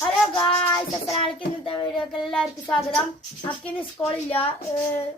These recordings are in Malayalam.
ഹലോ ഗായ്സ് അസ്സലാമലൈക്കും ഇന്നത്തെ വീഡിയോക്ക് എല്ലാവർക്കും സ്വാഗതം. അക്കിന് സ്കൂളില്ല. ഏഹ്,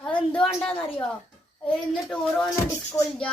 അതെന്തുകൊണ്ടാന്നറിയോ? ഇന്ന് ടൂർ പോകുന്നുണ്ട് സ്കൂളില്ല.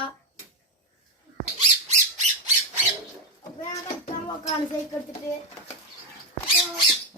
അപ്പൊ ഞാൻ കളിക്കാൻ പോക്കാണ്. സൈക്കിൾ എടുത്തിട്ട്.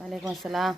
വലൈക്കും അസ്സലാം.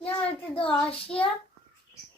ഞാൻ എനിക്ക് ദോശ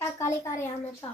തക്കാളി കറിയാന്ന് കേട്ടോ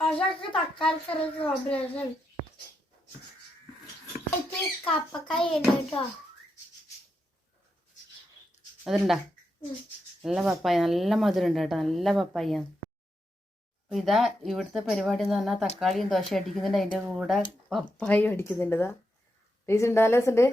ദോശക്ക് തക്കാളി കറി കോമ്പിനേഷൻ കപ്പക്കായ ഉണ്ട് കേട്ടോ അതുണ്ടാ. നല്ല പപ്പായ നല്ല മധുരം ഉണ്ട് കേട്ടോ നല്ല പപ്പായ. അപ്പൊ ഇതാ ഇവിടുത്തെ പരിപാടി എന്ന് പറഞ്ഞാൽ തക്കാളിയും ദോശ അടിക്കുന്നുണ്ട് അതിന്റെ കൂടെ പപ്പായ അടിക്കുന്നുണ്ട് ഇതാ. ടേസ്റ്റ് ഉണ്ടാലോ ഉണ്ട്.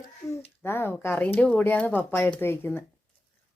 ഇതാ കറീന്റെ കൂടെയാണ് പപ്പായ എടുത്ത് കഴിക്കുന്നത്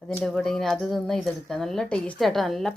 അതിന്റെ കൂടെ ഇങ്ങനെ അത് തിന്ന് ഇതെടുക്കുക നല്ല ടേസ്റ്റ് ആട്ടോ. നല്ല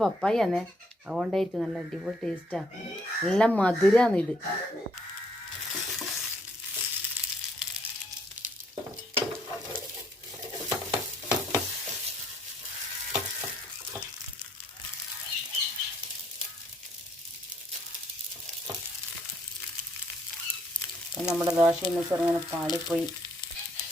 ആണേ അതുകൊണ്ടായിരിക്കും നല്ല അടിപൊളി ടേസ്റ്റാണ് നല്ല മധുരമാണ് ഇത്. നമ്മുടെ ദോശ ഇന്ന് ചെറുങ്ങനെ പാളിപ്പോയി.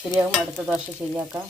ശരിയാകും അടുത്ത ദോശ ശരിയാക്കാം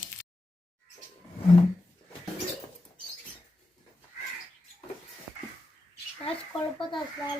ഞാൻ സ്കൂളിൽ പോയി അസ്സലാമലൈക്കും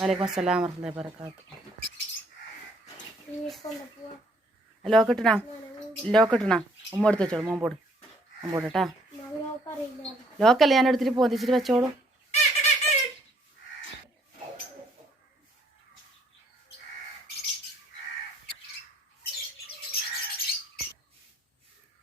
വലൈക്കും അസ്സലാം വർഹമത്തുള്ളാഹി വബറകാത്ത്. ലോക്കിട്ടണ ലോക്കിട്ടണ ഉമ്മ എടുത്ത് വെച്ചോളൂ മോമ്പോട് മോമ്പോട് കേട്ടാ ലോക്കല്ല ഞാൻ എടുത്തിട്ട് പൊതിച്ചിട്ട് വെച്ചോളൂ.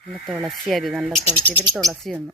നല്ല തുളസി നല്ല തുളസി. ഇവർ തുളസി ഒന്ന്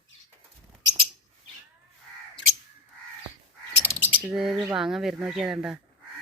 ഇത് വാങ്ങാൻ വരുന്ന നോക്കിയാ കണ്ടാ.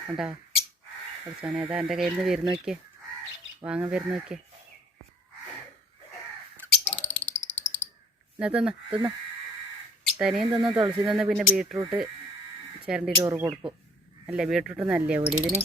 കണ്ടാ. കുറച്ചോനെ ഏതാ എന്റെ കയ്യിൽ നിന്ന് വരുന്ന നോക്കിയേ. വാങ്ങാൻ വരുന്ന നോക്കിയേ. എന്നാ തിന്ന തിന്ന. തനിയും തിന്ന തുളസി തിന്ന പിന്നെ ബീട്രൂട്ട് ചേരണ്ടി ചോറ് കൊടുക്കും. അല്ലേ ബീട്രൂട്ട് നല്ല പോലെ ഇതിന്?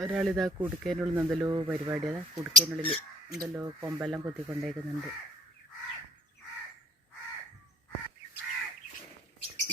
ഒരാളിതാ കുടുക്കേനുള്ളിൽ എന്തല്ലോ പരിപാടി. അതാ കുടുക്കേനുള്ളിൽ എന്തെല്ലോ കൊമ്പെല്ലാം കൊത്തിക്കൊണ്ടേക്കുന്നുണ്ട്.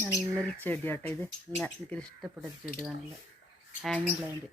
നല്ലൊരു ചെടിയാട്ടോ ഇത്. നല്ല എനിക്കൊരു ഇഷ്ടപ്പെട്ടൊരു ചെടി നല്ല ഹാങ്ങിങ് പ്ലാന്റ്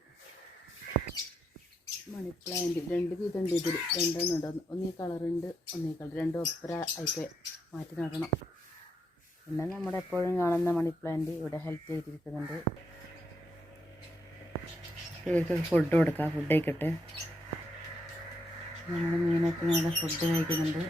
മണി പ്ലാന്റ് രണ്ട് വീതമുണ്ട് ഇതിൽ രണ്ടെണ്ണം ഉണ്ട്. ഒന്ന് ഒന്നീ കളറുണ്ട് ഒന്നീ കളർ രണ്ടും ഒപ്പര ആയിട്ട് മാറ്റി നടണം. പിന്നെ നമ്മുടെ എപ്പോഴും കാണുന്ന മണി പ്ലാന്റ് ഇവിടെ ഹെൽപ്പ് ചെയ്തിരിക്കുന്നുണ്ട് ഇവർക്ക് ഫുഡ് കൊടുക്കാം. ഫുഡ് കഴിക്കട്ടെ. നമ്മുടെ മീനൊക്കെ നല്ല ഫുഡ് കഴിക്കുന്നുണ്ട്.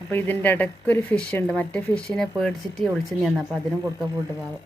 അപ്പോൾ ഇതിന്റെ ഇടയ്ക്കൊരു ഫിഷ് ഉണ്ട്. മറ്റേ ഫിഷിനെ പേടിച്ചിട്ട് ഒളിച്ചു നിന്ന് അപ്പോൾ അതിനും കൊടുക്കുക ഫുഡ് പാവം.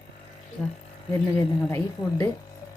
വരുന്ന വരുന്ന കൂടെ ഈ ഫുഡ്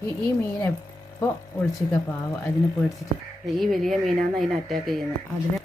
ഈ ഈ മീൻ എപ്പോൾ ഒളിച്ചിക്ക പാവം. അതിനെ പേടിച്ചിട്ട്. ഈ വലിയ മീനാണ് അതിനെ അറ്റാക്ക് ചെയ്യുന്നത്. അതിന്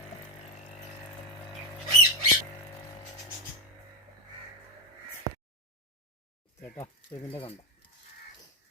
ചേട്ടാ ഇതിന്റെ കണ്ട.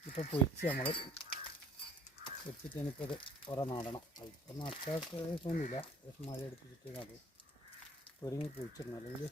ഇപ്പോൾ പൊരിച്ച് നമ്മൾ പൊരിച്ചിട്ട് ഇനിയിപ്പോൾ ഇത് കുറേ നടണം. ഇപ്പം നട്ടാക്കൊന്നുമില്ല പക്ഷെ മഴ എടുത്തിട്ട് നട് പൊരിങ്ങി പൊരിച്ചിടണം അല്ലെങ്കിൽ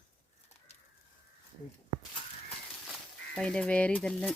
അപ്പം അതിന്റെ വേര് ഇതെല്ലാം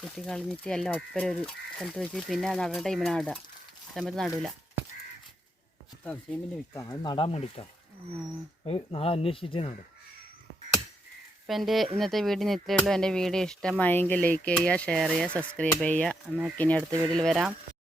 കുത്തി കളഞ്ഞിട്ട് എല്ലാം ഒപ്പര ഒരു സ്ഥലത്ത് വെച്ച് പിന്നെ നട ടൈമിന് നടുക. സമയത്ത് നടൂല. സീമിന്റെ വിത്താണ് അത് നടാൻ വേണ്ടിയിട്ടാണ് അത് നാളെ അന്വേഷിച്ചിട്ട് നടും. അപ്പം എന്റെ ഇന്നത്തെ വീഡിയോ ഇത്രയേ ഉള്ളൂ. എന്റെ വീഡിയോ ഇഷ്ടമായെങ്കിൽ ലൈക്ക് ചെയ്യുക ഷെയർ ചെയ്യുക സബ്സ്ക്രൈബ് ചെയ്യുക. നമുക്ക് ഇനി അടുത്ത വീഡിയോയിൽ വരാം.